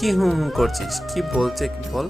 কি হুম হুম করছিস? কি বলছে কি বল?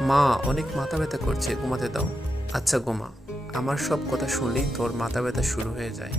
মা, অনেক মাথা ব্যথা করছে, ঘুমাতে দাও। আচ্ছা ঘুমা আমার সব কথা শুনলেই তোর মাথা ব্যথা শুরু হয়ে যায়।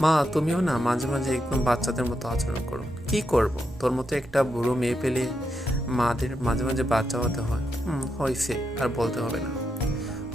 মা, তুমিও না মাঝে মাঝে একদম বাচ্চাদের মতো আচরণ করো। কি করব? তোর মতো একটা বুড়ো মেয়ে পেলে মাদের মাঝে মাঝে বাচ্চা হতে হয়। হুম, হয়েছে, আর বলতে হবে না।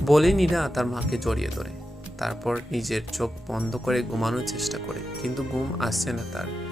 বলে নীরা তার মাকে জড়িয়ে ধরে। তারপর নিজের চোখ বন্ধ করে ঘুমানোর চেষ্টা করে, কিন্তু ঘুম আসছে না তার।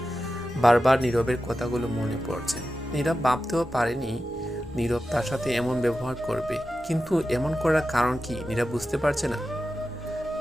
বারবার নীরবের কথাগুলো মনে পড়ছে। নীরব ভাবতেও পারেনি নীরব তার সাথে এমন ব্যবহার করবে, কিন্তু এমন করার কারণ কি নীরব বুঝতে পারছে না।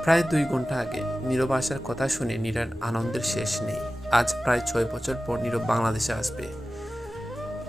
প্রায় দুই ঘণ্টা আগে নীরব আসার কথা শুনে নীরার আনন্দের শেষ নেই। আজ প্রায় ছয় বছর পর নীরব বাংলাদেশে আসবে।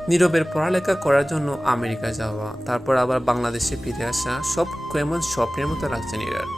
নীরবের পড়ালেখা করার জন্য আমেরিকা যাওয়া, তারপর আবার বাংলাদেশে ফিরে আসা, সব কেমন স্বপ্নের মতো লাগছে নীরার।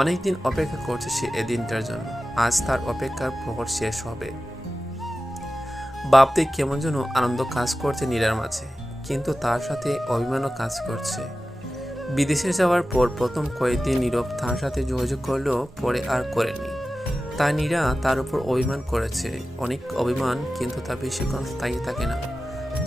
অনেকদিন অপেক্ষা করছে সে এ দিনটার জন্য। আজ তার অপেক্ষার প্রহর শেষ হবে। ভাবতে কেমন যেন আনন্দ কাজ করছে নীরার মাঝে, কিন্তু তার সাথে অভিমানও কাজ করছে। বিদেশে যাওয়ার পর প্রথম কয়েকদিন নীরব তার সাথে যোগাযোগ করলেও পরে আর করেনি তা নীরা তার উপর অভিমান করেছে, অনেক অভিমান, কিন্তু তা বেশিক্ষণ স্থায়ী থাকে না।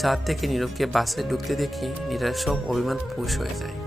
চার থেকে নীরবকে বাসে ঢুকতে দেখি নীরার সব অভিমান পুষ হয়ে যায়।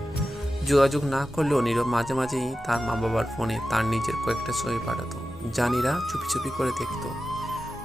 যোগাযোগ না করলেও নীরব মাঝে মাঝেই তার মা বাবার ফোনে তার নিজের কয়েকটা ছবি পাঠাতো, যা নীরা চুপি চুপি করে দেখতো।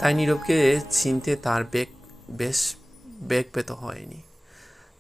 তাই নীরবকে চিনতে তার বেগ, বেশ বেগ পেতে হয়নি।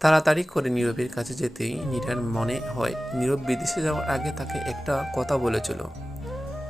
তাড়াতাড়ি করে নীরবের কাছে যেতেই নীরার মনে হয়, নীরব বিদেশে যাওয়ার আগে তাকে একটা কথা বলেছিল।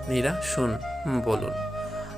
নীরা, শুন বলুন।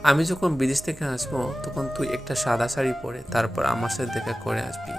আমি যখন বিদেশ থেকে আসব, তখন তুই একটা সাদা শাড়ি পরে তারপর আমার সাথে দেখা করে আসবি।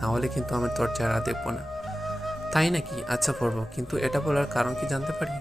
নাহলে কিন্তু আমি তোর চেহারা দেখব না। তাই নাকি? আচ্ছা পড়ব কিন্তু এটা বলার কারণ কি জানতে পারি?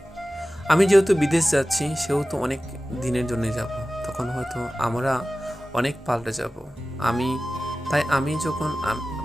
আমি যেহেতু বিদেশ যাচ্ছি, সেহেতু অনেক দিনের জন্য যাব। তখন হয়তো আমরা অনেক পাল্টে যাব। আমি, তাই আমি যখন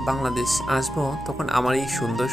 বাংলাদেশ আসব, তখন আমার এই সুন্দর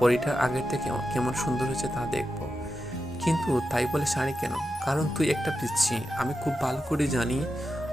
পরিটা আগের থেকে কেমন সুন্দর হয়েছে তা দেখব। কিন্তু তাই বলে শাড়ি কেন? কারণ তুই একটা পিচ্ছি, আমি খুব ভালো করে জানি,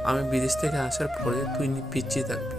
আমি বিদেশ থেকে আসার পরে তুই পিচ্ছি থাকবি।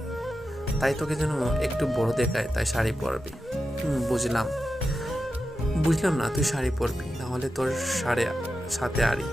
তাই তোকে যেন একটু বড় দেখায়, তাই শাড়ি পরবি। বুঝলাম। বুঝলাম না তুই শাড়ি পরবি, নাহলে তোর শাড়ি সাথে আড়ি।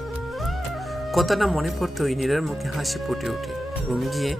কথাটা মনে পড়তেই নীরের মুখে হাসি ফুটে ওঠে। রুমে গিয়ে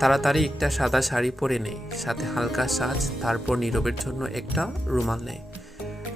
তাড়াতাড়ি একটা সাদা শাড়ি পরে নেয়, সাথে হালকা সাজ, তারপর নীরবের জন্য একটা রুমাল নেয়,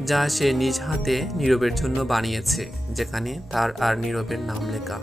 যা সে নিজ হাতে নীরবের জন্য বানিয়েছে, যেখানে তার আর নীরবের নাম লেখা।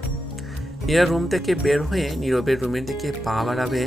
নীরা রুম থেকে বের হয়ে নীরবের রুমের দিকে পা বাড়াবে।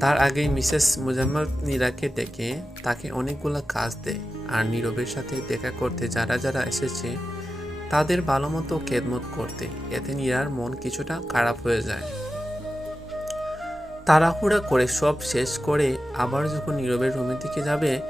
তার আগেই মিসেস মুজাম্মল নীরাকে ডেকে তাকে অনেকগুলো কাজ দেয়, আর নীরবের সাথে দেখা করতে যারা যারা এসেছে তাদের ভালো মতো খেদমত করতে। এতে নীরার মন কিছুটা খারাপ হয়ে যায়। তাড়াহুড়া করে সব শেষ করে আবার যখন নীরবের রুমের দিকে যাবে,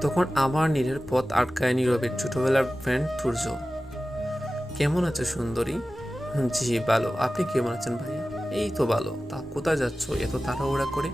তখন আবার নীরের পথ আটকায় নীরবের ছোটবেলার ফ্রেন্ড তুর্য কেমন আছে সুন্দরী? জি, ভালো। আপনি কেমন আছেন ভাইয়া? এই তো ভালো। তা কোথায় যাচ্ছ এত তাড়াহুড়া করে?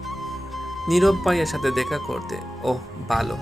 নীরব ভাইয়ের সাথে দেখা করতে। ওহ, ভালো।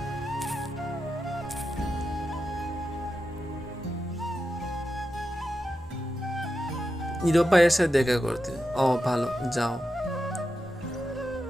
ভাইয়ের সাথে দেখা করতে। ও, ভালো, যাও।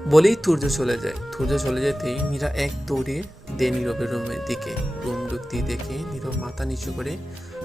বলেই তুর্য চলে যায়। তুর্য চলে যেতেই নীরা এক দৌড়ে দে নীরবের রুমের দিকে। রুম ঢুকতেই দেখে নীরব মাথা নিচু করে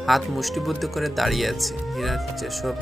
হাত মুষ্টিবদ্ধ করে দাঁড়িয়ে আছে। নীরা যেসব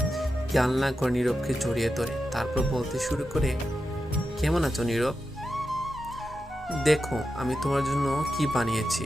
খেয়াল না করে নীরবকে জড়িয়ে ধরে, তারপর বলতে শুরু করে, কেমন আছো নীরব? দেখো, আমি তোমার জন্য কি বানিয়েছি।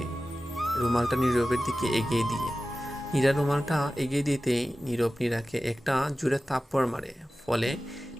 রুমালটা নীরবের দিকে এগিয়ে দিয়ে নীরা রুমালটা এগিয়ে দিতেই নীরব নীরাকে একটা জোরে তাপ্পড় মারে। ফলে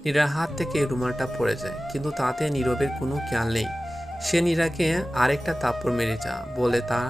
নীরার হাত থেকে রুমালটা পড়ে যায়, কিন্তু তাতে নীরবের কোনো খেয়াল নেই। সে নীরাকে আরেকটা তাপ্পড় মেরে যা বলে তা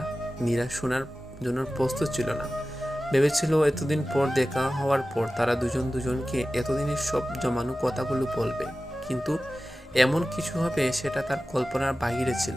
নীরা শোনার জন্য প্রস্তুত ছিল না। ভেবেছিল এতদিন পর দেখা হওয়ার পর তারা দুজন দুজনকে এতদিনের সব জমানো কথাগুলো বলবে, কিন্তু এমন কিছু হবে সেটা তার কল্পনার বাহিরে ছিল।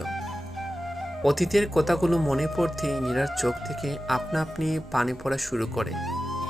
অতীতের কথাগুলো মনে পড়তেই নীরার চোখ থেকে আপনা আপনি পানি পড়া শুরু করে।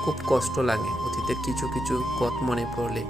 খুব কষ্ট লাগে অতীতের কিছু কিছু কত মনে পড়লে।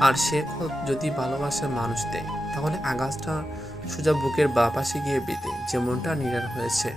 আর সে যদি ভালোবাসার মানুষ দেয়, তাহলে আগাছটা সোজা বুকের বা পাশে গিয়ে বেঁধে যেমনটা নীরার হয়েছে।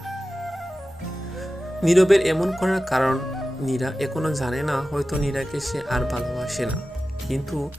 নীরবের এমন করার কারণ নীরা এখনও জানে না, হয়তো নীরাকে সে আর ভালোবাসে না। কিন্তু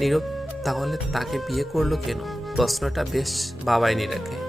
নীরব তাহলে তাকে বিয়ে করল কেন? প্রশ্নটা বেশ বাবাই নীরাকে।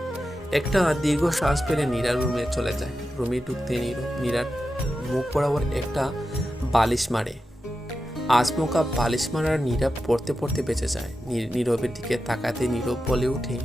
একটা দীর্ঘ শ্বাস পেলে নীরার রুমে চলে যায়। রুমে ঢুকতে নীরার মুখ বরাবর একটা বালিশ মারে। আজমকা বালিশ মারার নীরব পড়তে পড়তে বেঁচে যায়। নীরবের দিকে তাকাতে নীরব বলে ওঠে,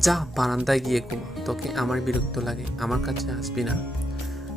যা বারান্দায় গিয়ে ঘুমা। তোকে আমার বিরক্ত লাগে। আমার কাছে আসবি না।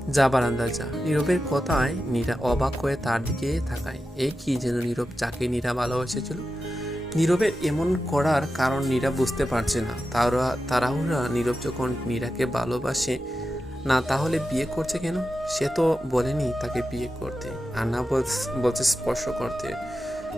যা বারান্দায় যা। নীরবের কথায় নীরা অবাক হয়ে তার দিকে তাকায়। এই কি যেন নীরব, যাকে নীরা ভালোবেসেছিল নীরবের এমন করার কারণ নীরা বুঝতে পারছে না। তারা তারাহুরা নীরব যখন নীরাকে ভালোবাসে, না, তাহলে বিয়ে করছে কেন? সে তো বলেনি তাকে বিয়ে করতে আর না বলছে স্পর্শ করতে।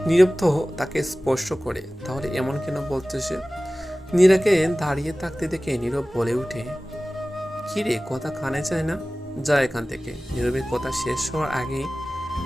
নীরব তো তাকে স্পর্শ করে, তাহলে এমন কেন বলছে সে? নীরাকে দাঁড়িয়ে থাকতে দেখে নীরব বলে উঠে কি রে, কথা কানে চায় না? যা এখান থেকে। নীরবের কথা শেষ হওয়ার আগেই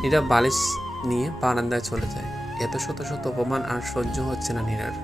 নীরব বালিশ নিয়ে বারান্দায় চলে যায়। এত শত শত অপমান আর সহ্য হচ্ছে না নীরার।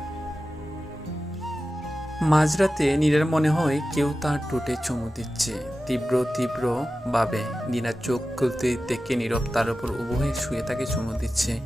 মাঝরাতে নীরার মনে হয় কেউ তার টুটে চুমু দিচ্ছে। তীব্র তীব্র ভাবে নীরা চোখ খুলতে দেখে নীরব তার উপর উভয়ে শুয়ে তাকে চুমু দিচ্ছে।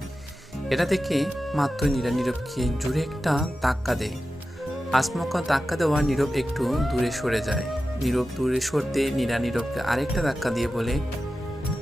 এটা দেখে মাত্র নীরা নীরবকে জুড়ে একটা ধাক্কা দেয়। আসমকা ধাক্কা দেওয়া নীরব একটু দূরে সরে যায়। নীরব দূরে সরতে নীরা নীরবকে আরেকটা ধাক্কা দিয়ে বলে,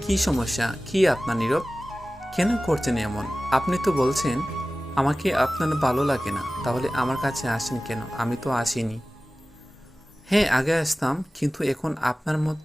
কি সমস্যা? কি আপনার নীরব? কেন করছেন এমন? আপনি তো বলছেন, আমাকে আপনার ভালো লাগে না, তাহলে আমার কাছে আসেন কেন? আমি তো আসিনি। হ্যাঁ আগে আসতাম, কিন্তু এখন আপনার মত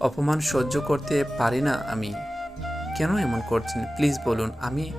অপমান সহ্য করতে পারি না আমি। কেন এমন করছেন? প্লিজ বলুন, আমি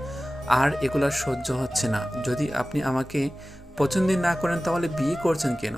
আর এগুলার সহ্য হচ্ছে না। যদি আপনি আমাকে পছন্দ না করেন, তাহলে বিয়ে করছেন কেন?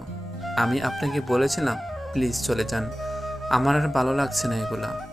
আমি আপনাকে বলেছিলাম, প্লিজ চলে যান। আমার আর ভালো লাগছে না এগুলা।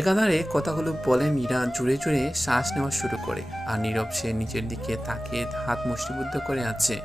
একাধারে কথাগুলো বলে মীরা জুড়ে জুড়ে শ্বাস নেওয়া শুরু করে, আর নীরব সে নিচের দিকে তাকিয়ে হাত মুষ্টিবদ্ধ করে আছে।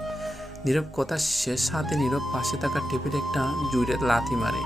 নীরব কথা শেষ হাতে নীরব পাশে থাকা টেবিল একটা জুড়ে লাথি মারে,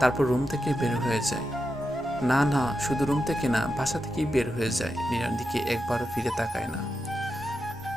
তারপর রুম থেকে বের হয়ে যায়। না না, শুধু রুম থেকে না, বাসা থেকেই বের হয়ে যায়। নীরার দিকে একবারও ফিরে তাকায় না।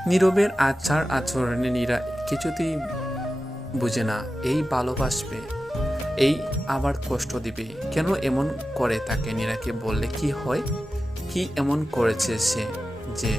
নীরবের আচার আচরণে নীরা কিছুতেই বুঝে না, এই ভালোবাসবে। এই আবার কষ্ট দিবে। কেন এমন করে তাকে নীরাকে বললে কি হয়? কি এমন করেছে সে যে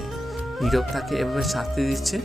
নীরব তাকে এভাবে শাস্তি দিচ্ছে?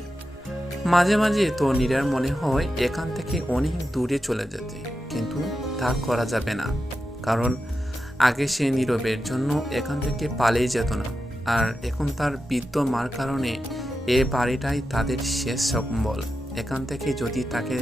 মাঝে মাঝে তো নীরার মনে হয় এখান থেকে অনেক দূরে চলে যেতে, কিন্তু তা করা যাবে না। কারণ আগে সে নীরবের জন্য এখান থেকে পালিয়ে যেত না, আর এখন তার বৃদ্ধ মার কারণে এ বাড়িটাই তাদের শেষ সম্বল। এখান থেকে যদি তাকে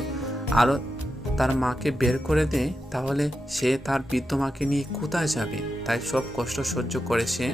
আরও তার মাকে বের করে দেয় তাহলে সে তার বৃদ্ধ মাকে নিয়ে কোথায় যাবে? তাই সব কষ্ট সহ্য করে সে।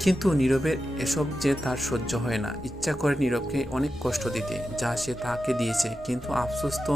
কিন্তু নীরবের এসব যে তার সহ্য হয় না। ইচ্ছা করে নীরবকে অনেক কষ্ট দিতে, যা সে তাকে দিয়েছে, কিন্তু আফসোস তো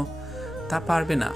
তা পারবে না।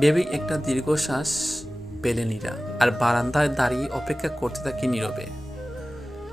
বেবি একটা দীর্ঘশ্বাস পেলে নীরা, আর বারান্দায় দাঁড়িয়ে অপেক্ষা করতে থাকে নীরবে।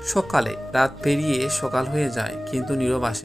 সকালে, রাত পেরিয়ে সকাল হয়ে যায়, কিন্তু নীরব আসে।